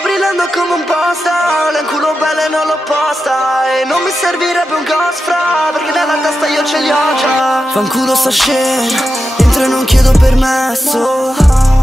brillando come un posta in culo belle non l'ho posta E non mi servirebbe un ghost fra Perché nella testa io ce li ho già. Fanculo sta scena Entro e non chiedo permesso.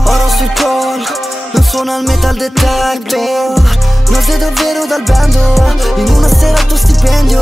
Oro sul call Non suona il metal detector. Non sei davvero dal bando In una sera il tuo stipendio.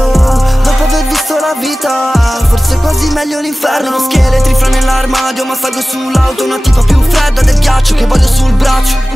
Dopo aver visto la vita Forse è quasi meglio l'inferno. Uno scheletri fra nell'armadio Ma salgo sull'auto Una tipa più fredda del ghiaccio Che voglio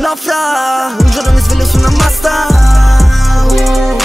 sul braccio No fra. Un giorno mi sveglio su una masta. Uh,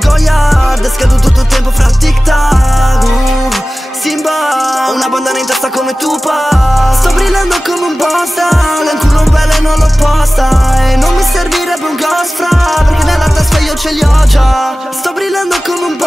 Goyard È scaduto tutto il tempo fra tic tac uh, Simba Una bandana in testa come Tupac. Sto brillando come un posta In culo un belle non l'ho posta. E non mi servirebbe un ghost fra Perché nella testa io ce li ho già. Sto brillando come un posta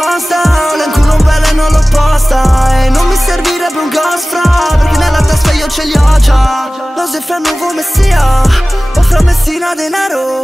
Messina denaro.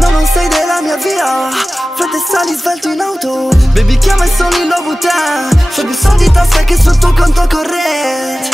No non sei della mia via. Frate sali svelto in auto. Baby chiama i soli Louboutin C'ho più soldi in tasca che sul tuo conto corrente.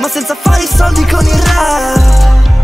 Ma senza fare i soldi con il rap